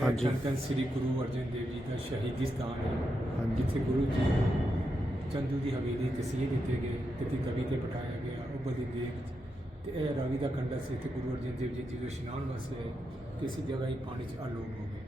ਹਾਂਜੀ। ਧੰਨ ਧੰਨ ਸ੍ਰੀ ਗੁਰੂ ਅਰਜਨ ਦੇਵ ਜੀ ਦਾ ਸ਼ਹੀਦੀ ਸਥਾਨ ਹੈ। ਹਾਂਜੀ। ਜਿੱਥੇ ਗੁਰੂ ਜੀ ਚੰਦੂ ਦੀ ਹਵੇਲੀ ਤਸੀਹੇ ਦਿੱਤੇ ਗਏ ਤੇ ਤੇ ਤਵੀ ਤੇ ਬਿਠਾਇਆ ਗਿਆ ਉਹ ਬਲੀ ਦੇਗ ਤੇ ਇਹ ਰਾਵੀ ਦਾ ਕੰਡਾ ਸੀ ਤੇ ਗੁਰੂ ਅਰਜਨ ਦੇਵ ਜੀ ਜਦੋਂ ਇਸ਼ਨਾਨ ਵਾਸਤੇ ਕਿਸੇ ਜਗ੍ਹਾ ਹੀ ਪਾਣੀ 'ਚ ਆਲੋਪ ਹੋ ਗਏ।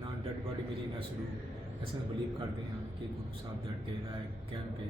ਨਾ ਡੈਡ ਬਾਡੀ ਮਿਲੀ ਨਾ ਸਰੂਪ ਅਸੀਂ ਬਲੀਵ ਕਰਦੇ ਹਾਂ ਕਿ ਗੁਰੂ ਸਾਹਿਬ ਦਾ ਡੇਰਾ ਹੈ ਕੈਂਪ ਹੈ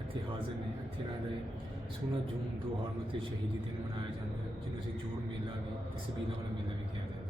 ਇੱਥੇ ਹਾਜ਼ਰ ਨੇ। ਇੱਥੇ ਇਹਨਾਂ ਦੇ 16 ਜੂਨ 2000 ਨੂੰ ਤੇ ਸ਼ਹੀਦੀ ਦਿਨ ਮਨਾਇਆ ਜਾਂਦਾ ਹੈ ਜਿਹਨੂੰ ਅਸੀਂ ਜੋੜ ਮੇਲਾ ਵੀ ਤੇ ਸਬੀਲਾ ਵਾਲਾ ਮੇਲਾ ਵੀ ਕਿਹਾ ਜਾਂਦਾ ਹੈ।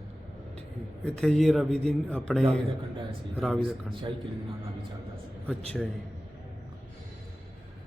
ਇੱਥੇ ਜੀ ਰਵੀ ਦੀ ਆਪਣੇ ਰਾਵੀ ਦਾ ਕੰਡਾ ਸੀ। ਰਾਵੀ ਦਾ ਕੰਡਾ। ਸ਼ਾਹੀ ਕਿਲੇ ਦੇ ਨਾਲ ਰਾਵੀ ਚੱਲਦਾ ਸੀ। ਅੱਛਾ ਜੀ।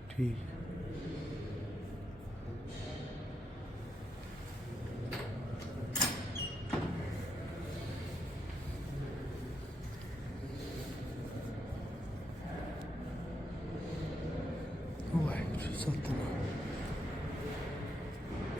ਠੀਕ।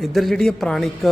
ਇੱਧਰ ਜਿਹੜੀ ਇਹ ਪੁਰਾਣੀ ਇੱਕ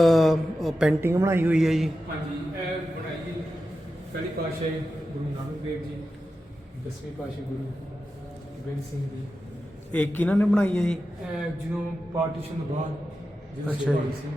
ਪੇਂਟਿੰਗ ਬਣਾਈ ਹੋਈ ਹੈ ਜੀ। ਹਾਂਜੀ ਇਹ ਬਣਾਈ ਗਈ ਪਹਿਲੀ ਪਾਤਸ਼ਾਹੀ ਗੁਰੂ ਨਾਨਕ ਦੇਵ ਜੀ ਦਸਵੇਂ ਪਾਤਸ਼ਾਹ ਗੁਰੂ ਗੋਬਿੰਦ ਸਿੰਘ ਜੀ। ਇਹ ਕਿਹਨਾਂ ਨੇ ਬਣਾਈ ਹੈ ਜੀ? ਇਹ ਜਦੋਂ ਪਾਰਟੀਸ਼ਨ ਤੋਂ ਬਾਅਦ ਜਦੋਂ ਅੱਛਾ ਜੀ। ਸੀ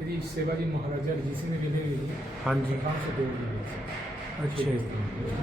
ਇਹਦੀ ਸੇਵਾ ਜੀ ਮਹਾਰਾਜਾ ਰਣਜੀਤ ਸਿੰਘ ਦੇ ਵੇਲੇ ਹੋਈ ਸੀ। ਹਾਂਜੀ। 1802 ਦੀ ਹੋਈ ਸੀ। ਅੱਛਾ ਜੀ।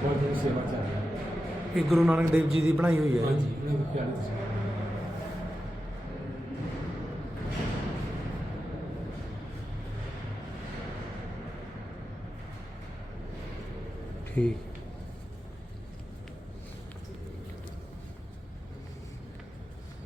ਬਹੁਤ ਬਹੁਤ ਸੇਵਾ ਚੱਲ ਰਹੀ ਹੈ। ਇਹ ਗੁਰੂ ਨਾਨਕ ਦੇਵ ਜੀ ਦੀ ਬਣਾਈ ਹੋਈ ਹੈ ਹਾਂਜੀ ਉਹਨਾਂ ਦੀ ਤੁਸੀਂ। ਠੀਕ।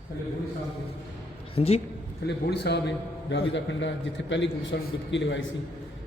ਥੱਲੇ ਬੋਲੀ ਸਾਹਿਬ ਹੈ ਹਾਂਜੀ? ਥੱਲੇ ਬੋਲੀ ਸਾਹਿਬ ਹੈ ਰਾਵੀ ਦਾ ਕੰਡਾ ਜਿੱਥੇ ਪਹਿਲੀ ਗੁਰੂ ਸਾਹਿਬ ਨੇ ਡੁਬਕੀ ਲਗਾਈ ਸੀ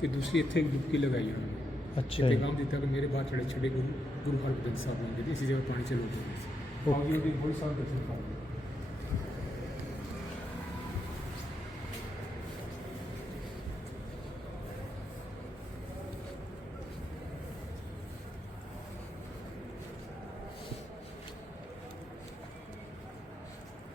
ਤੇ ਦੂਸਰੀ ਇੱਥੇ ਡੁਬਕੀ ਲਗਾਈ ਉਹਨਾਂ ਨੇ। ਅੱਛਾ। ਤੇ ਜੀ ਕੰਮ ਦਿੱਤਾ ਕਿ ਮੇਰੇ ਬਾਅਦ ਛੜੇ ਛੜੇ ਗੁਰੂ ਗੁਰੂ ਹਰਗੋਬਿੰਦ ਸਾਹਿਬ ਨੇ ਇਸੇ ਜਗ੍ਹਾ ਪਾਣੀ ਚ ਲੋਕ ਹੋਏ ਸੀ। ਜੀ ਉਹਦੀ ਬੋਲੀ ਸਾਹਿਬ ਦਰਸ਼ਨ ਕਰਾਂਗੇ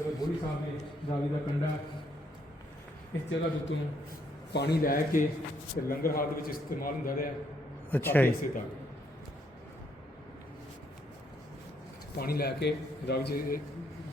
ਉਹਦੇ ਬੋਲੀ ਸਾਹਿਬ ਨੇ ਰਾਵੀ ਦਾ ਕੰਡਾ ਇਸ ਜਗ੍ਹਾ ਦੇ ਉੱਤੋਂ ਪਾਣੀ ਲੈ ਕੇ ਤੇ ਲੰਗਰ ਹਾਲ ਦੇ ਵਿੱਚ ਇਸਤੇਮਾਲ ਹੁੰਦਾ ਰਿਹਾ ਅੱਛਾ ਜੀ। ਤੱਕ ਪਾਣੀ ਲੈ ਕੇ ਰਾਵੀ ਚ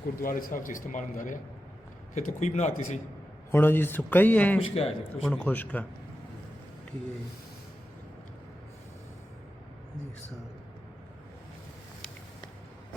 ਗੁਰਦੁਆਰੇ ਸਾਹਿਬ ਚ ਇਸਤੇਮਾਲ ਹੁੰਦਾ ਰਿਹਾ। ਫਿਰ ਤਾਂ ਖੂਹੀ ਬਣਾਤੀ ਸੀ। ਹੁਣ ਜੀ ਸੁੱਕਾ ਹੀ ਹੈ? ਖੁਸ਼ਕ ਹੈ ਜੀ ਹੁਣ। ਖੁਸ਼ਕ ਹੈ। ਠੀਕ ਹੈ ਜੀ। ਜੀ ਸਾਹਿਬ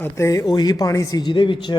ਅਤੇ ਉਹੀ ਪਾਣੀ ਸੀ ਜਿਹਦੇ ਵਿੱਚ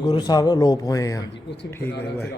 ਗੁਰੂ ਸਾਹਿਬ ਅਲੋਪ ਹੋਏ। ਆ। ਠੀਕ ਹੈ ਭਾਈ।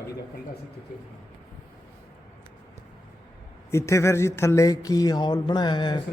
ਇੱਥੇ ਫਿਰ ਜੀ ਥੱਲੇ ਕੀ ਹਾਲ ਬਣਾਇਆ ਹੈ।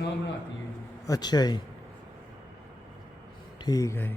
ਅੱਛਾ ਜੀ। ਠੀਕ ਹੈ ਜੀ।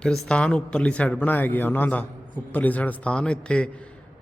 ਫਿਰ ਸਥਾਨ ਉੱਪਰਲੀ ਸਾਈਡ ਬਣਾਇਆ ਗਿਆ ਉਹਨਾਂ ਦਾ। ਉੱਪਰਲੀ ਸਾਈਡ ਸਥਾਨ ਇੱਥੇ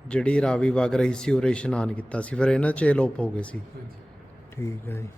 ਜਿਹੜੀ ਰਾਵੀ ਵਗ ਰਹੀ ਸੀ, ਉਰੇ ਇਸ਼ਨਾਨ ਕੀਤਾ ਸੀ। ਫਿਰ ਇਹਨਾਂ 'ਚ ਇਹ ਲੋਪ ਹੋ ਗਏ ਸੀ। ਠੀਕ ਹੈ ਜੀ।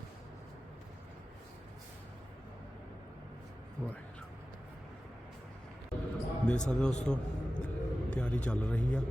ਵਾਹਿਗੁਰੂ। ਦੇਖ ਸਕਦੇ ਹੋ ਦੋਸਤੋ, ਤਿਆਰੀ ਚੱਲ ਰਹੀ ਆ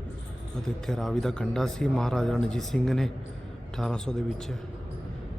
ਅਤੇ ਇੱਥੇ ਰਾਵੀ ਦਾ ਕੰਡਾ ਸੀ। ਮਹਾਰਾਜਾ ਰਣਜੀਤ ਸਿੰਘ ਨੇ 1800 ਦੇ ਵਿੱਚ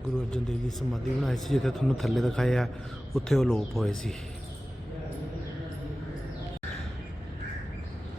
ਗੁਰੂ ਅਰਜਨ ਦੇਵ ਦੀ ਸਮਾਧੀ ਬਣਾਈ ਸੀ, ਜਿੱਥੇ ਤੁਹਾਨੂੰ ਥੱਲੇ ਦਿਖਾਇਆ, ਉੱਥੇ ਉਹ ਲੋਪ ਹੋਏ ਸੀ।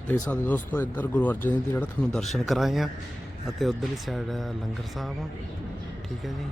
ਦੇਖ ਸਕਦੇ ਹੋ ਦੋਸਤੋ ਇੱਧਰ ਗੁਰੂ ਅਰਜਨ ਦੇਵ ਦੇ ਜਿਹੜਾ ਤੁਹਾਨੂੰ ਦਰਸ਼ਨ ਕਰਾਏ ਆ ਅਤੇ ਉਧਰਲੀ ਸਾਈਡ ਲੰਗਰ ਸਾਹਿਬ ਆ। ਠੀਕ ਹੈ ਜੀ।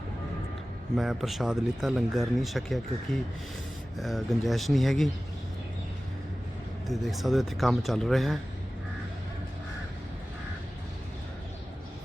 ਮੈਂ ਪ੍ਰਸ਼ਾਦ ਲਿੱਤਾ ਲੰਗਰ ਨਹੀਂ ਛਕਿਆ ਕਿਉਂਕਿ ਅ, ਨਹੀਂ ਹੈਗੀ। ਤੇ ਦੇਖ ਸਕਦੇ ਹੋ ਇੱਥੇ ਕੰਮ ਚੱਲ ਰਿਹਾ ਹੈ।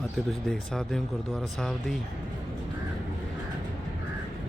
ਅਤੇ ਤੁਸੀਂ ਦੇਖ ਸਕਦੇ ਹੋ ਗੁਰਦੁਆਰਾ ਸਾਹਿਬ ਦੀ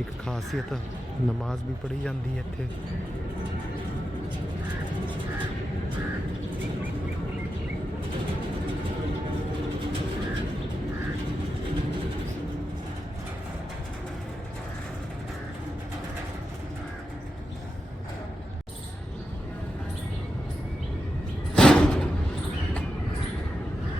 ਇੱਕ ਖਾਸੀਅਤ ਨਮਾਜ਼ ਵੀ ਪੜ੍ਹੀ ਜਾਂਦੀ ਹੈ ਇੱਥੇ।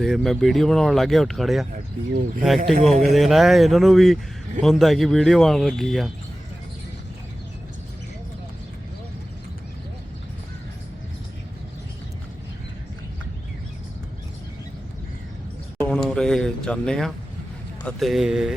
ਦੇ ਮੈਂ ਵੀਡੀਓ ਬਣਾਉਣ ਲੱਗ ਗਿਆ ਉੱਠ ਖੜਿਆ ਐਕਟਿਵ ਹੋ ਗਿਆ ਐਕਟਿਵ ਹੋ ਗਿਆ ਦੇਖ ਲੈ ਇਹਨਾਂ ਨੂੰ ਵੀ ਹੁੰਦਾ ਕਿ ਵੀਡੀਓ ਬਣ ਲੱਗੀ ਆ। ਹੁਣ ਉਰੇ ਜਾਂਦੇ ਆ ਅਤੇ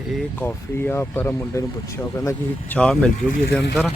ਇਹ ਕਾਫੀ ਆ ਪਰ ਮੁੰਡੇ ਨੂੰ ਪੁੱਛਿਆ ਉਹ ਕਹਿੰਦਾ ਕਿ ਚਾਹ ਮਿਲ ਜੂਗੀ ਇਹਦੇ ਅੰਦਰ।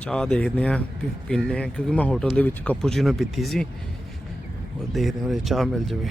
ਚਾਹ ਦੇਖਦੇ ਆ ਪੀ- ਪੀਂਦੇ ਆ ਕਿਉਂਕਿ ਮੈਂ ਹੋਟਲ ਦੇ ਵਿੱਚ ਕੈਪੂਚੀਨੋ ਪੀਤੀ ਸੀ। ਦੇਖਦੇ ਹਾਂ, ਉਰੇ ਚਾਹ ਮਿਲ ਜਾਵੇ।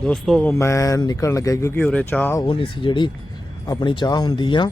ਦੋਸਤੋ ਮੈਂ ਨਿਕਲਣ ਲੱਗਿਆ ਕਿਉਂਕਿ ਉਰੇ ਚਾਹ ਉਹ ਨਹੀਂ ਸੀ ਜਿਹੜੀ ਆਪਣੀ ਚਾਹ ਹੁੰਦੀ ਆ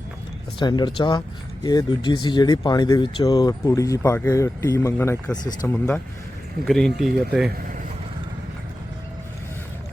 ਸਟੈਂਡਰਡ ਚਾਹ। ਇਹ ਦੂਜੀ ਸੀ ਜਿਹੜੀ ਪਾਣੀ ਦੇ ਵਿੱਚ ਉਹ ਪੂੜੀ ਜੀ ਪਾ ਕੇ ਟੀ ਮੰਗਣਾ ਇੱਕ ਸਿਸਟਮ ਹੁੰਦਾ ਗ੍ਰੀਨ ਟੀ ਅਤੇ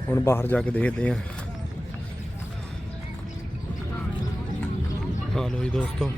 ਹੁਣ ਬਾਹਰ ਜਾ ਕੇ ਦੇਖਦੇ ਆ ਆ ਜੀ ਦੋਸਤੋ,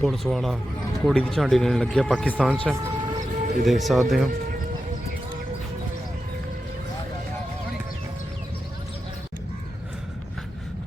ਪੁਲਿਸ ਵਾਲਾ ਘੋੜੀ ਦੀ ਝਾਂਡੀ ਲੈਣ ਲੱਗਿਆ ਪਾਕਿਸਤਾਨ 'ਚ। ਇਹ ਦੇਖ ਸਕਦੇ ਹੋ।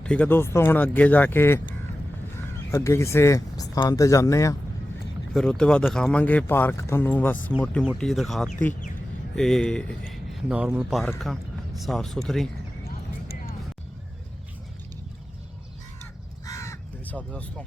ਠੀਕ ਹੈ ਦੋਸਤੋ, ਹੁਣ ਅੱਗੇ ਜਾ ਕੇ ਅੱਗੇ ਕਿਸੇ ਸਥਾਨ ਤੇ ਜਾਂਦੇ ਆ। ਫਿਰ ਉਸ ਤੋਂ ਬਾਅਦ ਦਿਖਾਵਾਂਗੇ ਪਾਰਕ ਤੁਹਾਨੂੰ, ਬਸ ਮੋਟੀ ਮੋਟੀ ਜਿਹੀ ਦਿਖਾਤੀ। ਇਹ ਨਾਰਮਲ ਪਾਰਕ ਆ, ਸਾਫ਼ ਸੁਥਰੀ। ਸਾਡੇ ਦੋਸਤੋ।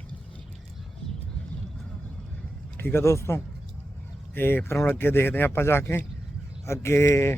ਠੀਕ ਹੈ ਦੋਸਤੋ। ਇਹ ਫਿਰ ਹੁਣ ਅੱਗੇ ਦੇਖਦੇ ਆ ਆਪਾਂ ਜਾ ਕੇ। ਅੱਗੇ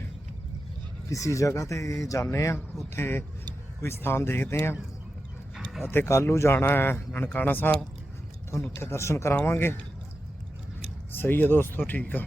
ਕਿਸੇ ਜਗ੍ਹਾ ਤੇ ਜਾਂਦੇ ਆ, ਉੱਥੇ ਕੋਈ ਸਥਾਨ ਦੇਖਦੇ ਆ ਅਤੇ ਕੱਲ੍ਹ ਨੂੰ ਜਾਣਾ ਹੈ ਨਨਕਾਣਾ ਸਾਹਿਬ। ਤੁਹਾਨੂੰ ਉੱਥੇ ਦਰਸ਼ਨ ਕਰਾਵਾਂਗੇ। ਸਹੀ ਹੈ ਦੋਸਤੋ, ਠੀਕ ਆ।